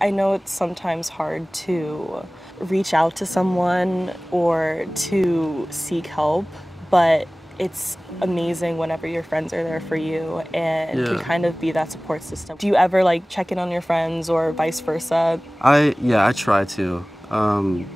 I know it's sometimes hard to reach out to someone or to seek help, but it's amazing whenever your friends are there for you and Yeah. can kind of be that support system. Do you ever like check in on your friends or vice versa? I yeah, I try to. Um,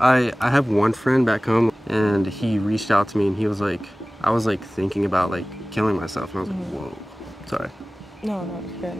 I I have one friend back home, and he reached out to me, and he was like, I was like thinking about like killing myself, and I was like, whoa, sorry. No, no, it's good.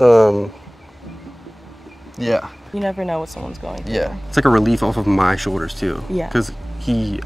Um. Yeah. You never know what someone's going through. Yeah. It's like a relief off of my shoulders too. Yeah. Because he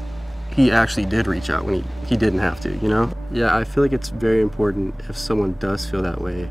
he actually did reach out when he, he didn't have to, you know? Yeah, I feel like it's very important if someone does feel that way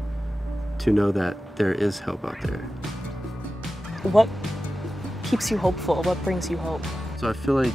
to know that there is help out there. What keeps you hopeful? What brings you hope? So I feel like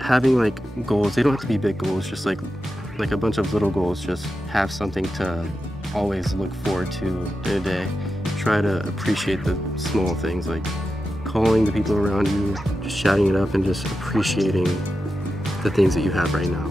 having like goals, they don't have to be big goals, just like like a bunch of little goals, just have something to always look forward to in a day. Try to appreciate the small things like calling the people around you, just shouting it up and just appreciating the things that you have right now.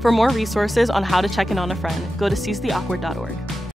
For more resources on how to check in on a friend, go to seizetheawkward.org.